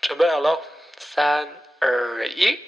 准备好了，三二一。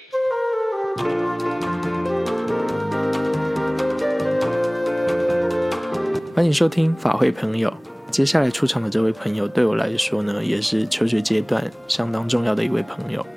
欢迎收听法会朋友。接下来出场的这位朋友，对我来说呢，也是求学阶段相当重要的一位朋友。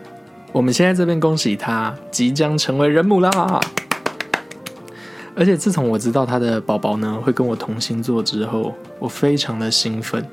我们现在这边恭喜他即将成为人母啦！而且自从我知道他的宝宝呢会跟我同星座之后，我非常的兴奋。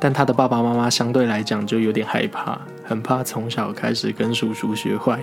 但他的爸爸妈妈相对来讲就有点害怕，很怕从小开始跟叔叔学坏。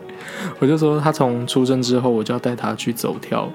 我就说他从出生之后，我就要带他去走跳，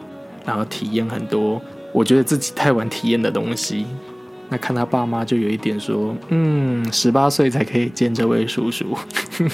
然后体验很多我觉得自己太晚体验的东西。那看他爸妈就有一点说，嗯，十八岁才可以见这位叔叔。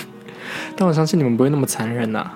但我相信你们不会那么残忍呐。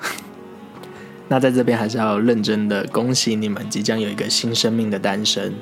那在这边还是要认真的恭喜你们，即将有一个新生命的诞生。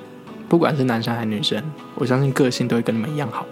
不管是男生还是女生，我相信个性都会跟你们一样好。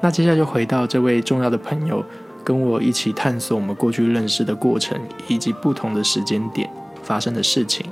那接下来就回到这位重要的朋友，跟我一起探索我们过去认识的过程，以及不同的时间点发生的事情。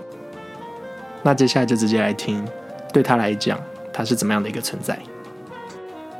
那接下来就直接来听，对他来讲，他是怎么样的一个存在？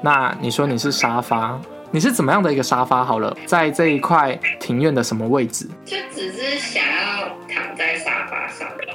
那你说你是沙发，你是怎么样的一个沙发？好了，在这一块庭院的什么位置？就只是想要。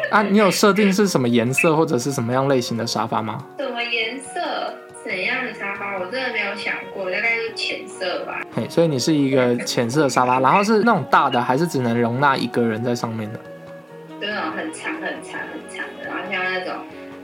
啊，你有设定是什么颜色或者是什么样类型的沙发吗？什么颜色？怎样的沙发？我真的没有想过，大概是浅色吧。嘿，所以你是一个浅色的沙发，然后是那种大的，还是只能容纳一个人在上面的？就那种很长、很长、很长的，然后像那种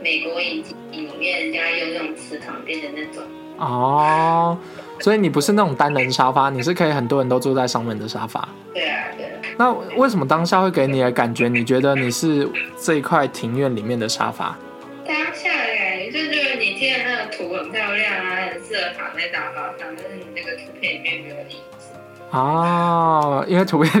美国影集里面人家用那种磁床垫的那种。哦，所以你不是那种单人沙发，你是可以很多人都坐在上面的沙发。对啊，对。那为什么当下会给你的感觉？你觉得你是这一块庭院里面的沙发？当下的感觉就觉得你贴的那个图很漂亮啊，很适合躺在沙发上，但是你那个图片里面没有椅子。哦，因为图片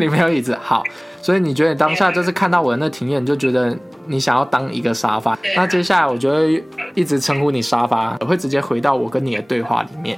里面有椅子，好，所以你觉得当下就是看到我的那庭院，就觉得你想要当一个沙发。那接下来我觉得一直称呼你沙发，我会直接回到我跟你的对话里面。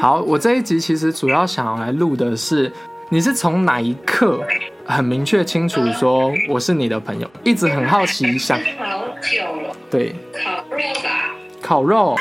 好，我这一集其实主要想要来录的是。你是从哪一刻很明确清楚说我是你的朋友？一直很好奇，想好久了。对，烤肉吧。烤肉。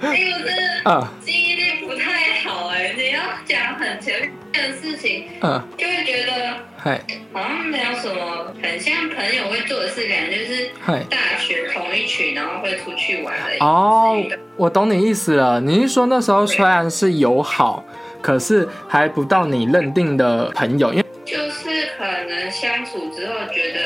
哎呦，真的记忆力不太好哎！你要讲很前面的事情，嗯，就会觉得，嗨，好像没有什么很像朋友会做的事，感觉就是大学同一群，然后会出去玩而已。哦，我懂你意思了。你是说那时候虽然是友好，可是还不到你认定的朋友，因为就是可能相处之后觉得，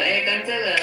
哎，跟这个人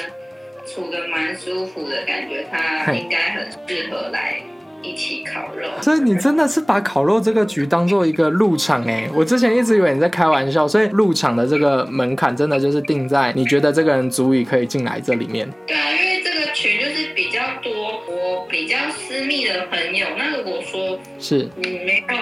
处的蛮舒服的感觉，他应该很适合来。一起烤肉，所以你真的是把烤肉这个局当做一个入场哎！我之前一直以为你在开玩笑，所以入场的这个门槛真的就是定在你觉得这个人足以可以进来这里面。对啊，因为这个群就是比较多我比较私密的朋友，那如果说是你没有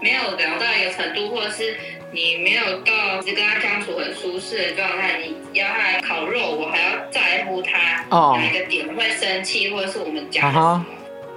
没有聊到一个程度，或者是你没有到是跟他相处很舒适的状态，你要他来烤肉，我还要在乎他哪一个点会生气，或者是我们讲。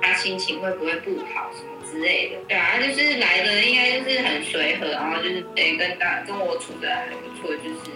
他心情会不会不好什么之类的？对啊，就是来的应该就是很随和，然后就是诶跟大跟我处的还不错，就是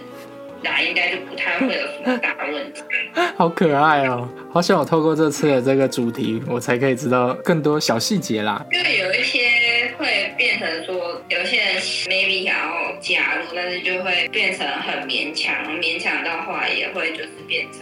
来应该就不太会有什么大问题。好可爱哦，好想我透过这次的这个主题，我才可以知道更多小细节啦。因为有一些会变成说，有些人 maybe 想要加入，但是就会变成很勉强，勉强到后来也会就是变成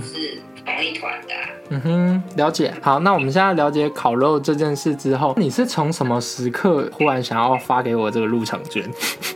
不是。同一团的，嗯哼，了解。好，那我们现在了解烤肉这件事之后，你是从什么时刻忽然想要发给我这个入场券？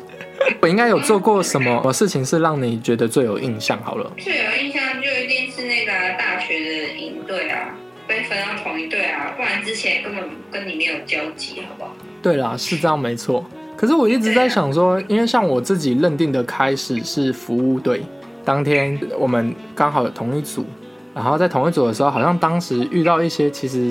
我应该有做过什么事情是让你觉得最有印象？好了，最有印象就一定是那个大学的营队啊，被分到同一队啊，不然之前根本跟你没有交集，好不好？对啦，是这样没错。可是我一直在想说，因为像我自己认定的开始是服务队，当天我们刚好有同一组。然后在同一组的时候，好像当时遇到一些其实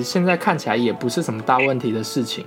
现在看起来也不是什么大问题的事情，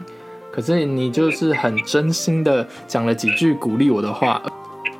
可是你就是很真心的讲了几句鼓励我的话，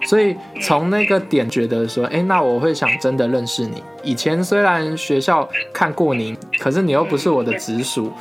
所以从那个点觉得说，哎，那我会想真的认识你。以前虽然学校看过你，可是你又不是我的直属。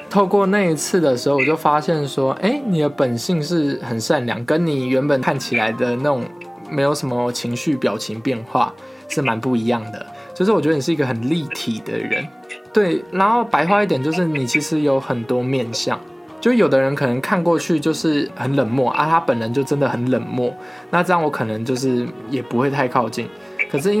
透过那一次的时候，我就发现说，哎，你的本性是很善良，跟你原本看起来的那种没有什么情绪表情变化是蛮不一样的。就是我觉得你是一个很立体的人，对，然后白话一点就是你其实有很多面相，就有的人可能看过去就是很冷漠啊，他本人就真的很冷漠，那这样我可能就是也不会太靠近。可是因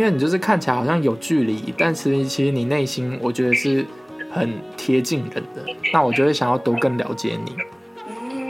为你就是看起来好像有距离，但其实其实你内心我觉得是很贴近人的，那我就会想要多更了解你。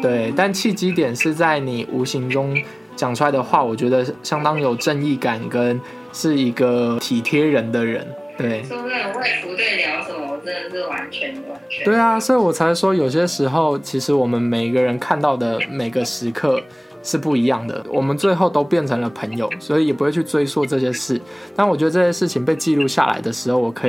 对，但契机点是在你无形中讲出来的话，我觉得相当有正义感，跟是一个体贴人的人。对，说真的，我也不对聊什么，我真的是完全完全。对啊，所以我才说有些时候，其实我们每一个人看到的每个时刻是不一样的。我们最后都变成了朋友，所以也不会去追溯这些事。但我觉得这些事情被记录下来的时候，我可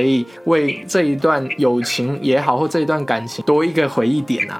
以为这一段友情也好，或这一段感情多一个回忆点啊。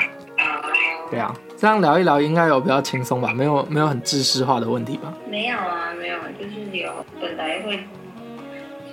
对啊，这样聊一聊应该有比较轻松吧？没有没有很知识化的问题吧？没有啊，没有，就是聊本来会，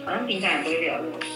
好像平常也不会聊这种事。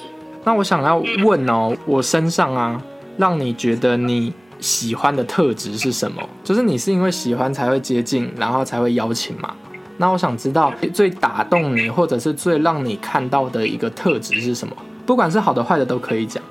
那我想要问哦，我身上啊，让你觉得你喜欢的特质是什么？就是你是因为喜欢才会接近，然后才会邀请嘛？那我想知道最打动你，或者是最让你看到的一个特质是什么？不管是好的坏的都可以讲。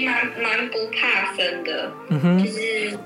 蛮蛮不怕生的，就是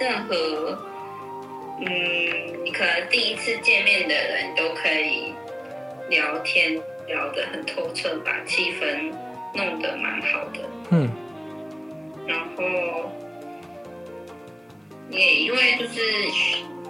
任何，嗯，你可能第一次见面的人都可以聊天聊得很透彻，把气氛弄得蛮好的。嗯，然后也因为就是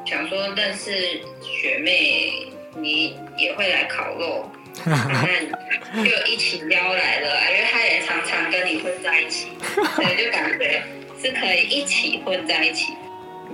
想说认识学妹，你也会来烤肉。就一起撩来了，因为他也常常跟你混在一起，所以就感觉是可以一起混在一起。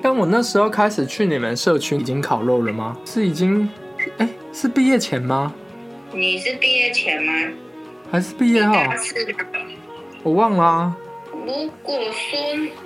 但我那时候开始去你们社区已经烤肉了吗？是已经，哎，是毕业前吗？你是毕业前吗？还是毕业后？我忘了。如果说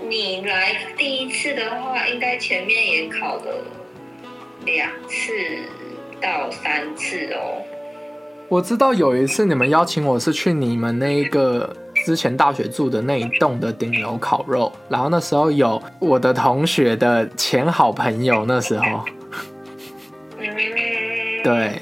你来第一次的话，应该前面也考了两次到三次哦。我知道有一次你们邀请我是去你们那一个之前大学住的那一栋的顶楼烤肉，然后那时候有我的同学的前好朋友，那时候，对，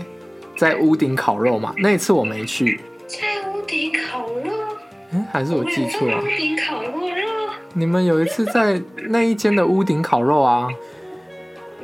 在屋顶烤肉嘛。那一次我没去，在屋顶烤肉，嗯，还是我记错了？屋顶烤肉，你们有一次在那一间的屋顶烤肉啊？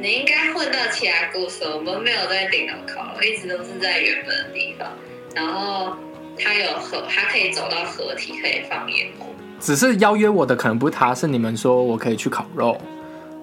你应该混到其他故事，我们没有在顶楼烤，一直都是在原本的地方。然后他有合，他可以走到合体，可以放烟火。只是邀约我的可能不是他，是你们说我可以去烤肉，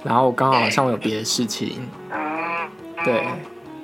然后刚好好像我有别的事情。哦，对，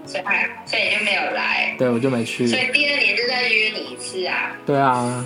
所以所以你就没有来。对，我就没去。所以第二年就再约你一次啊。对啊。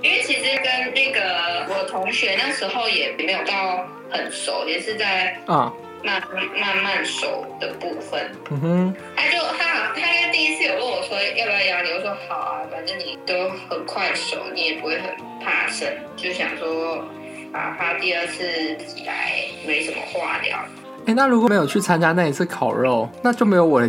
因为其实跟那个我同学那时候也没有到很熟，也是在啊。慢慢慢熟的部分，嗯哼，他就他他应该第一次有问我说要不要邀你，我说好啊，反正你都很快熟，你也不会很怕生，就想说啊，他第二次自己来没什么话聊。哎，那如果没有去参加那一次烤肉，那就没有我的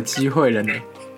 机会了呢。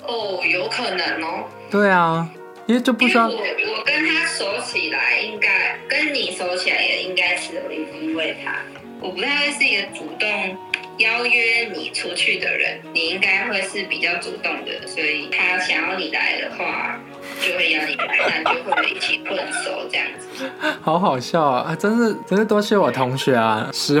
哦，有可能哦。对啊，因为就不需要我我跟他熟起来，应该跟你熟起来也应该是因为他，我不太会是一个主动。邀约你出去的人，你应该会是比较主动的，所以他想要你来的话，就会邀你来，那就会一起混熟这样子。好好笑啊！真是真是多谢我同学啊，识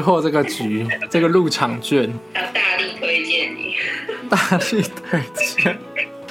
货这个局，这个入场券，要大力推荐你。大力推荐。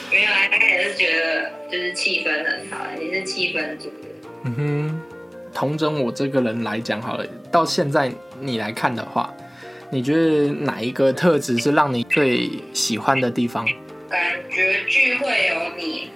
没有啊，他也是觉得就是气氛很好，你是气氛组的。嗯哼，同整我这个人来讲好了，到现在你来看的话。你觉得哪一个特质是让你最喜欢的地方？感觉聚会有你，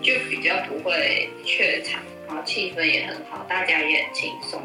就比较不会怯场，然后气氛也很好，大家也很轻松。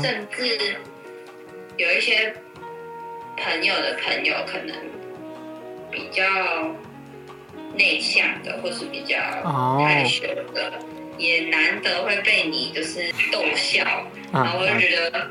甚至有一些朋友的朋友，可能比较内向的，或是比较害羞的，也难得会被你就是逗笑，然后我就觉得。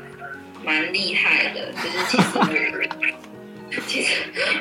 蛮厉害的，就是其实，其实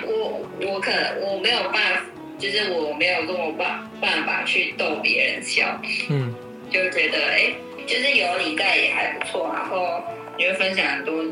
我我可能我没有办法，就是我没有跟我爸办法去逗别人笑，嗯，就觉得哎，就是有你在也还不错，然后你会分享很多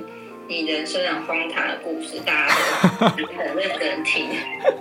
你人生很荒唐的故事，大家都很认真听，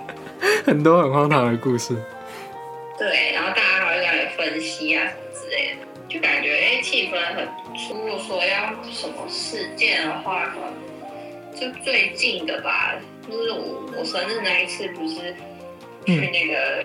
很多很荒唐的故事，对，然后大家还会在那分析啊什么之类的，就感觉哎气氛很。如果说要什么事件的话，就最近的吧，就是我我生日那一次不是去那个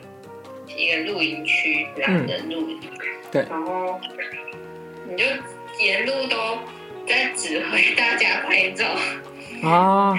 一个露营区懒人露营，对，然后你就沿路都在指挥大家拍照啊，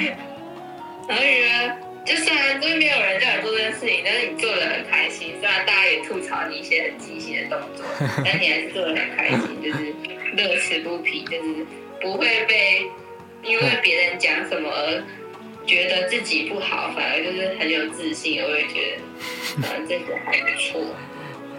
然后觉得。就虽然就是没有人叫你做这件事情，但是你做的很开心。虽然大家也吐槽你一些很畸形的动作，但你还是做的很开心，就是乐此不疲，就是不会被因为别人讲什么而觉得自己不好，反而就是很有自信。我也觉得，反正这个还不错。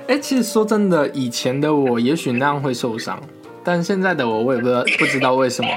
哎，其实说真的，以前的我也许那样会受伤，但现在的我，我也不知道不知道为什么，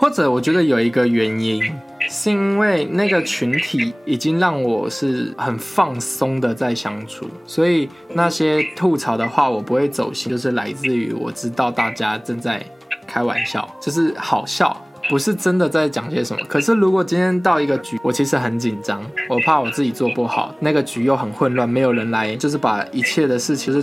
或者我觉得有一个原因。是因为那个群体已经让我是很放松的在相处，所以那些吐槽的话我不会走心，就是来自于我知道大家正在开玩笑，就是好笑。不是真的在讲些什么，可是如果今天到一个局，我其实很紧张，我怕我自己做不好，那个局又很混乱，没有人来，就是把一切的事情是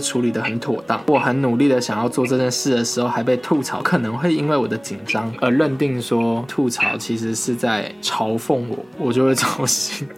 处理的很妥当。我很努力的想要做这件事的时候，还被吐槽，可能会因为我的紧张而认定说吐槽其实是在嘲讽我，我就会操心。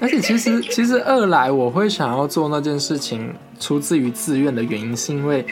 而且其实其实二来我会想要做那件事情，出自于自愿的原因，是因为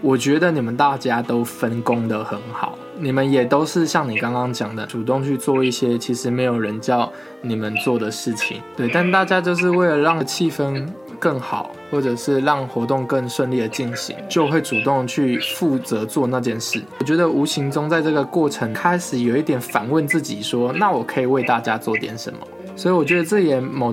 我觉得你们大家都分工的很好。你们也都是像你刚刚讲的，主动去做一些其实没有人叫你们做的事情，对。但大家就是为了让气氛更好，或者是让活动更顺利的进行，就会主动去负责做那件事。我觉得无形中在这个过程开始有一点反问自己，说那我可以为大家做点什么。所以我觉得这也某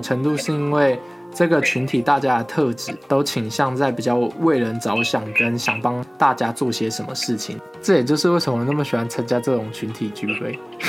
程度是因为。这个群体大家的特质都倾向在比较为人着想，跟想帮大家做些什么事情。这也就是为什么我那么喜欢参加这种群体聚会。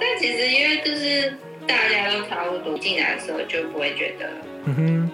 但其实因为就是大家都差不多进来的时候，就不会觉得，嗯哼，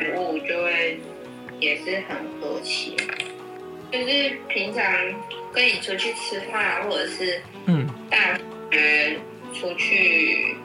服务就会也是很和谐。就是平常跟你出去吃饭，或者是嗯大学。出去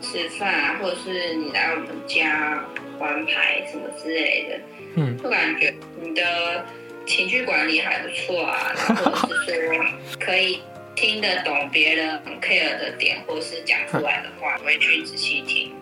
吃饭啊，或者是你来我们家玩牌什么之类的，嗯，就感觉你的情绪管理还不错啊，然后或者是说可以听得懂别人很 care 的点，或是讲出来的话，会去仔细听，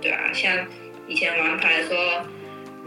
对啊，像以前玩牌的时候，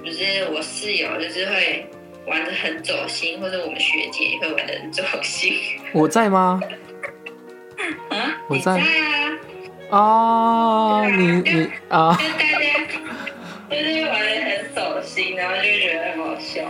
就是我室友就是会玩的很走心，或者我们学姐也会玩的很走心。我在吗？啊，我在啊！哦，你你啊，就大家就是玩的很走心，然后就觉得很好笑。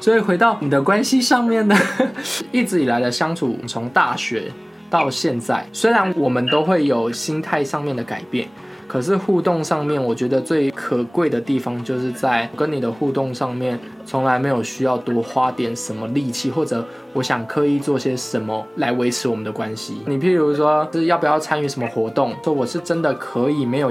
所以回到你的关系上面呢，一直以来的相处，从大学到现在，虽然我们都会有心态上面的改变。可是互动上面，我觉得最可贵的地方就是在跟你的互动上面，从来没有需要多花点什么力气，或者我想刻意做些什么来维持我们的关系。你譬如说，是要不要参与什么活动？说我是真的可以没有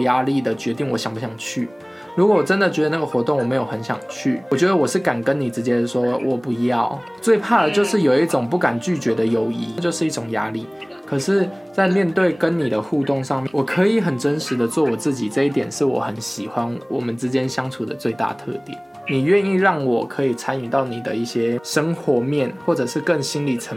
压力的决定我想不想去。如果我真的觉得那个活动我没有很想去，我觉得我是敢跟你直接说我不要。最怕的就是有一种不敢拒绝的友谊，就是一种压力。可是，在面对跟你的互动上面，我可以很真实的做我自己，这一点是我很喜欢我们之间相处的最大特点。你愿意让我可以参与到你的一些生活面，或者是更心理层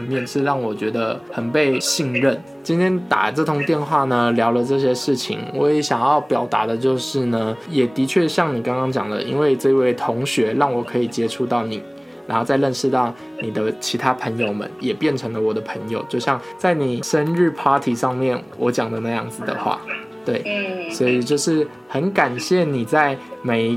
面，是让我觉得很被信任。今天打这通电话呢，聊了这些事情，我也想要表达的就是呢，也的确像你刚刚讲的，因为这位同学让我可以接触到你。然后再认识到你的其他朋友们，也变成了我的朋友，就像在你生日 party 上面我讲的那样子的话，对，所以就是很感谢你在每一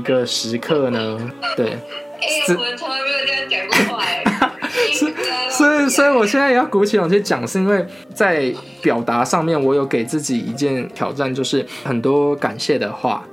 个时刻呢，对。哎，我从来没有这样讲过话哎。所以，所以我现在也要鼓起勇气讲，是因为在表达上面，我有给自己一件挑战，就是很多感谢的话。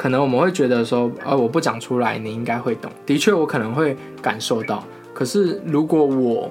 可能我们会觉得说，呃，我不讲出来，你应该会懂。的确，我可能会感受到。可是，如果我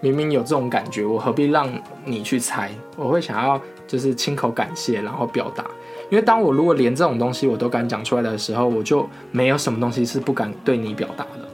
明明有这种感觉，我何必让你去猜？我会想要就是亲口感谢，然后表达。因为当我如果连这种东西我都敢讲出来的时候，我就没有什么东西是不敢对你表达的。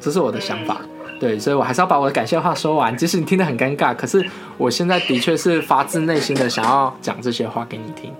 这是我的想法。对，所以我还是要把我的感谢话说完。即使你听得很尴尬，可是我现在的确是发自内心的想要讲这些话给你听。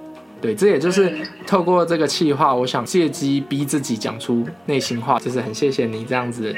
对，这也就是透过这个气话，我想借机逼自己讲出内心话，就是很谢谢你这样子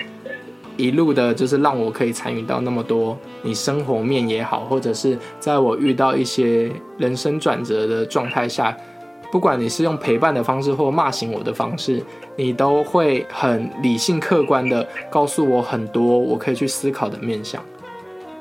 一路的，就是让我可以参与到那么多你生活面也好，或者是在我遇到一些人生转折的状态下，不管你是用陪伴的方式或骂醒我的方式，你都会很理性客观的告诉我很多我可以去思考的面向，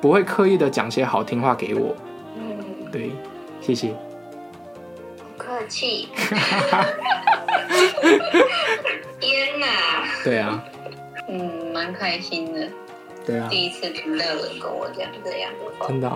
不会刻意的讲些好听话给我。嗯，对，谢谢。客气，天哪！对啊，嗯，蛮开心的。对啊，第一次听到人跟我讲这样的话，真的。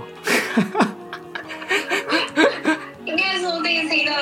应该说第一次听到，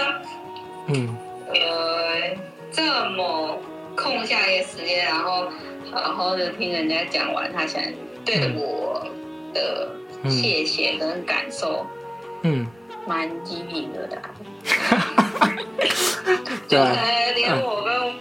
嗯，呃，这么空下一个时间，然后好好的听人家讲完他想对我的谢谢跟感受，嗯。蛮机灵的，就可能连我跟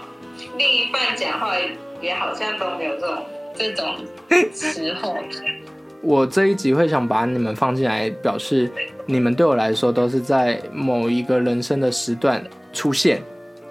另一半讲话也好像都没有这种这种时候。我这一集会想把你们放进来，表示你们对我来说都是在某一个人生的时段出现。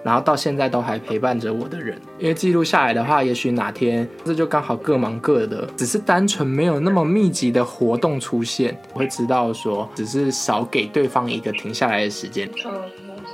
然后到现在都还陪伴着我的人，因为记录下来的话，也许哪天这就刚好各忙各的，只是单纯没有那么密集的活动出现，我会知道说，只是少给对方一个停下来的时间。嗯，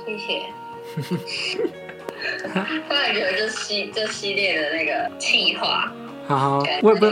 谢谢。突然觉得这系这系列的那个计划，哈哈，我也不，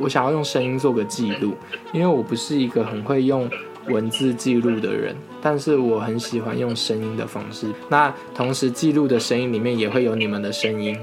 我想要用声音做个记录，因为我不是一个很会用。文字记录的人，但是我很喜欢用声音的方式。那同时记录的声音里面也会有你们的声音。